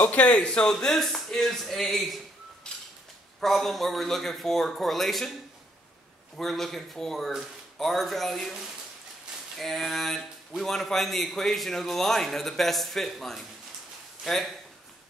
Okay, so this is a problem where we're looking for correlation. We're looking for R value. And we want to find the equation of the line, of the best fit line. Okay?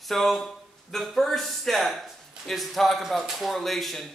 So the first step is to talk about correlation,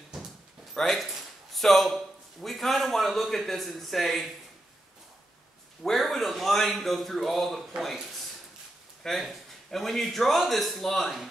right? So we kind of want to look at this and say, where would a line go through all the points? Okay? And when you draw this line,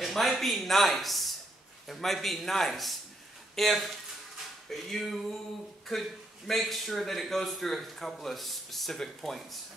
it might be nice. It might be nice if you could make sure that it goes through a couple of specific points.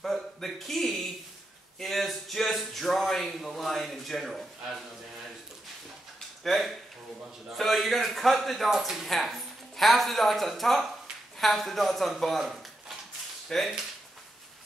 But the key is just drawing the line in general. I don't know, man. I just Okay? a whole bunch of dots. So you're going to cut the dots in half. Half the dots on top, half the dots on bottom. Okay?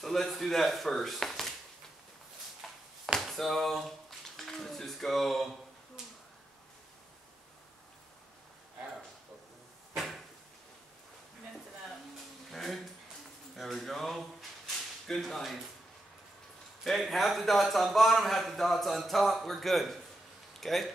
So let's do that first. So let's just go. Okay. There we go. Good line. Okay, half the dots on bottom, half the dots on top. We're good. Okay?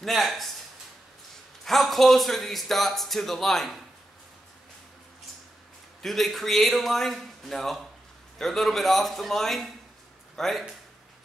Next. How close are these dots to the line? Do they create a line? No. They're a little bit off the line, right?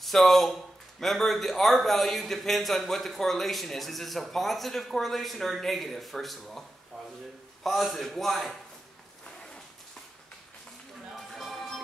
So, remember the R value depends on what the correlation is. Is this a positive correlation or a negative, first of all? Positive. Positive. Why?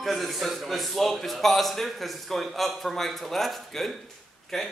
Because it's, Because it's the slope is up. positive because it's going up from right to left. Good. Okay.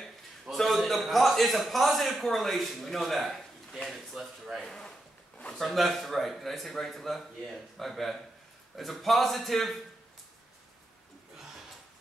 Well, So the po- it's a positive correlation. We know that Dan, it's left to right. from left to right. Did I say right to left? Yeah. My bad. It's a positive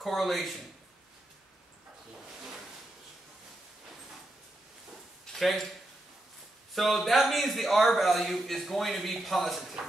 correlation. Okay. So that means the R value is going to be positive.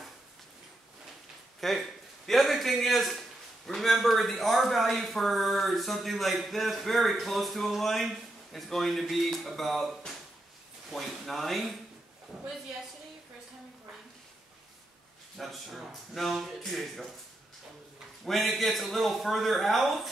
Okay. The other thing is, remember the R value for something like this, very close to a line, is going to be about 0.9. Was yesterday your first time recording? Not sure. No, two days ago. When it gets a little further out,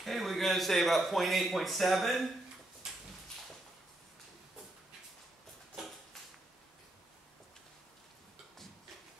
okay, we're going to say about 0.8, 0.7.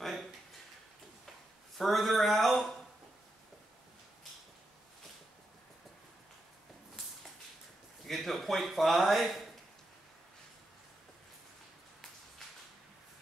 Right? Further out, you get to a 0.5.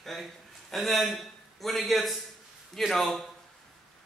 Okay? And then when it gets, you know,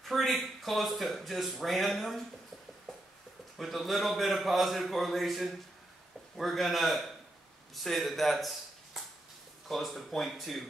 pretty close to just random, with a little bit of positive correlation, we're going to say that that's close to 0.2.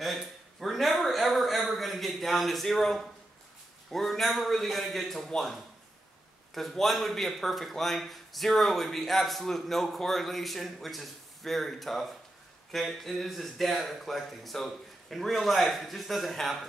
Okay? We're never, ever, ever going to get down to zero. We're never really going to get to one. Because one would be a perfect line, zero would be absolute no correlation, which is very tough. Okay, and this is data collecting. So in real life, it just doesn't happen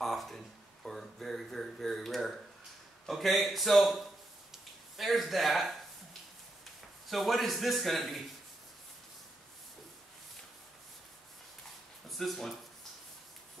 often, or very, very, very rare. Okay, so there's that. So what is this going to be? What's this one?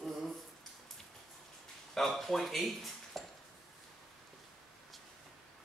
Mm-hmm. About 0.8.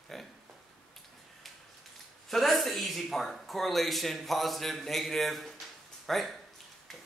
Okay. So that's the easy part. Correlation, positive, negative, right?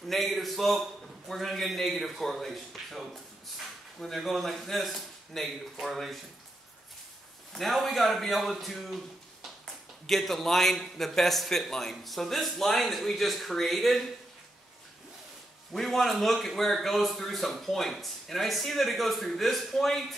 Negative slope, we're going to get a negative correlation. So when they're going like this, negative correlation. Now we got to be able to get the line, the best fit line. So this line that we just created, we want to look at where it goes through some points. And I see that it goes through this point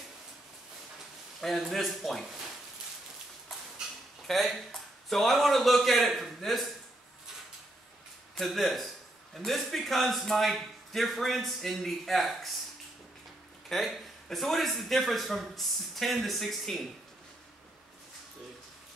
and this point. Okay? So I want to look at it from this to this. And this becomes my difference in the x. Okay? And so what is the difference from 10 to 16?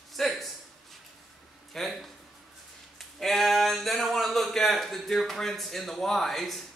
6. Okay? And then I want to look at the difference in the y's.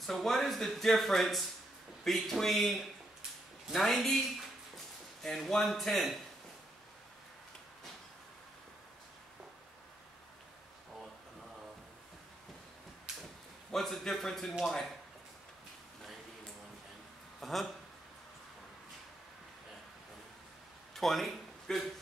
So what is the difference between 90 and 110? Oh, uh, What's the difference in y? 90 and 110. Uh-huh. 20. Good.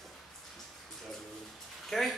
Okay?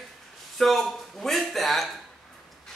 So with that,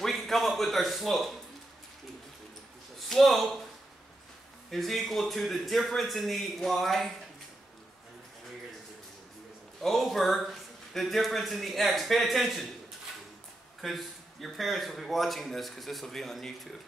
we can come up with our slope. Slope is equal to the difference in the y over the difference in the x. Pay attention. Because your parents will be watching this because this will be on YouTube.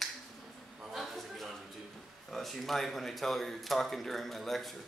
My mom doesn't get on YouTube. She might when I tell her you're talking during my lecture.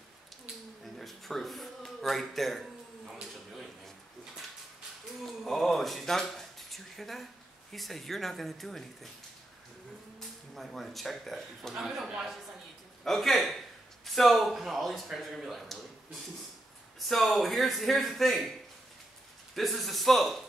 And there's proof right there. I don't think she'll do anything. Oh, she's not. Did you hear that? He said you're not going to do anything. You might want to check that before I'm you. gonna watch this on YouTube. Okay, so I know all these parents are gonna be like, really? so here's here's the thing. This is the slope.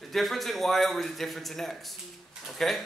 The difference in y over the difference in x. Okay?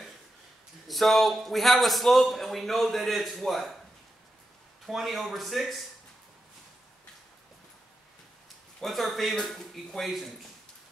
So we have a slope and we know that it's what? 20 over 6? What's our favorite equation?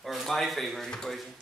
Or my favorite equation?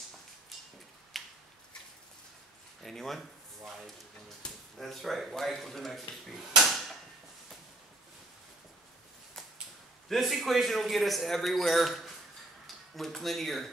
Anyone? Gonna- That's right, y equals mx plus b. This equation will get us everywhere with linear,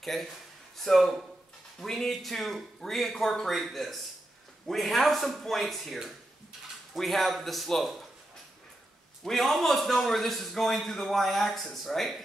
okay? So we need to reincorporate this. We have some points here. We have the slope. We almost know where this is going through the y-axis, right?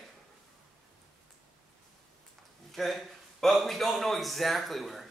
Okay? But we don't know exactly where.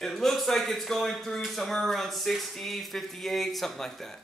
It looks like it's going through somewhere around 60, 58, something like that.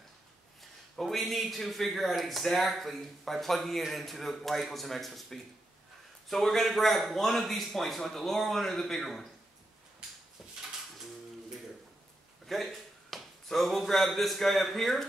But we need to figure out exactly by plugging it into the y equals mx plus b. So we're going to grab one of these points. You want the lower one or the bigger one? Mm, bigger. Okay? So we'll grab this guy up here.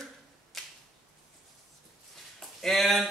And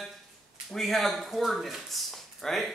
we have coordinates, right?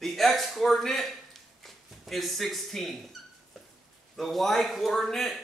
The x coordinate is 16. The y coordinate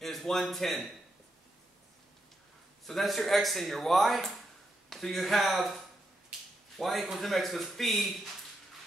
is 110. So that's your x and your y. So you have y equals mx plus b.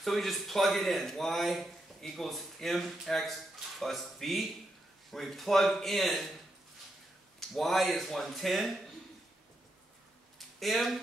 So we just plug it in. y equals mx plus b. We plug in y is 110. M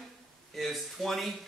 is 20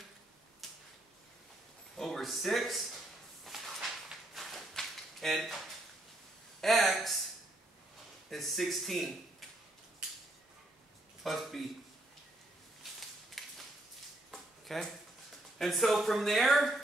over 6. And x is 16 plus b. Okay? And so from there,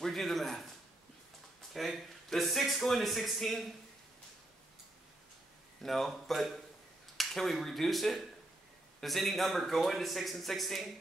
we do the math. Okay? Does 6 go into 16? No, but can we reduce it? Does any number go into 6 and 16?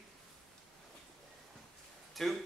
2?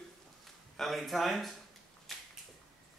How many times?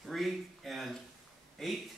3 and 8.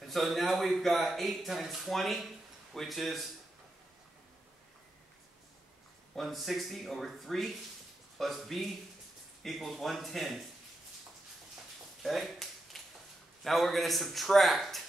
And so now we've got 8 times 20, which is 160 over 3 plus b equals 110. Okay? Now we're going to subtract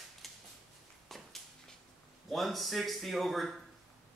160 over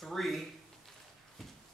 3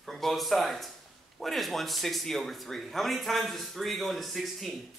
from both sides. What is 160 over 3? How many times does 3 go into 16?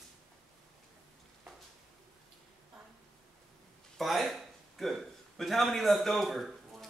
5? Good. With how many left over? One.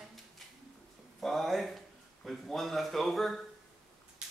5 with 1 left over.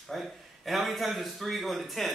Right? And how many times does 3 go into 10?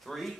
3.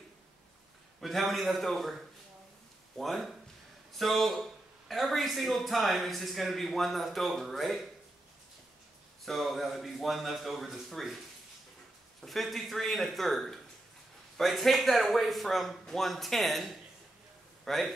With how many left over? 1. So every single time it's just going to be 1 left over, right? So that would be 1 left over the 3. So 53 and a third. If I take that away from 110, right?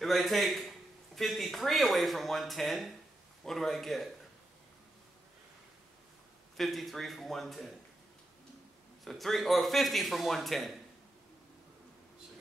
If I take 53 away from 110, what do I get? 53 from 110. So 3 or 50 from 110. Sixty.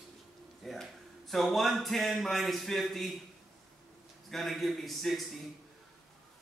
Yeah. So 110 minus 50 is going to give me 60.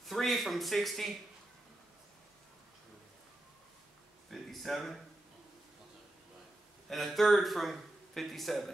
3 from 60, 57. I'll take it. And a third from 57.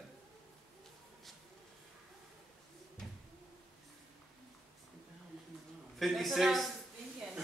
That's what I 56, was thinking.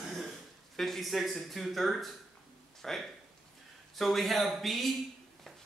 56 and two thirds, right? So we have B,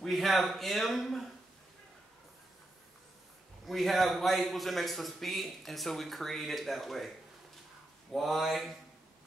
we have M we have y equals mx plus b, and so we create it that way. y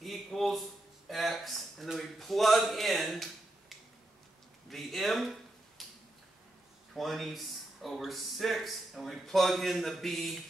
equals x, and then we plug in the m, 20 over 6, and we plug in the b,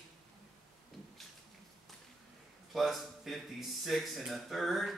plus 56 and a third.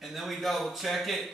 And then we double check it.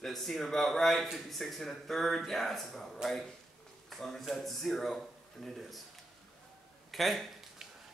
Does that seem about right? 56 and a third? Yeah, it's about right. As long as that's zero, then it is. Okay?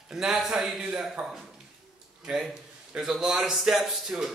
And that's how you do that problem. Okay? There's a lot of steps to it.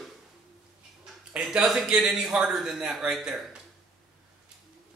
It doesn't get any harder than that right there.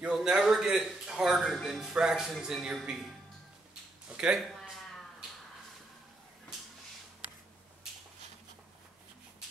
You'll never get harder than fractions in your B. Okay?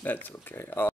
That's okay. I'll